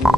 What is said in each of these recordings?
で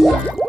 ボ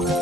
you.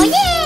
おいー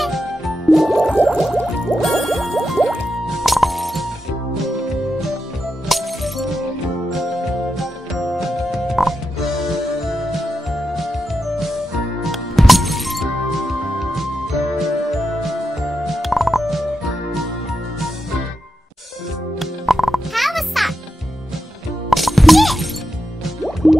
Oh!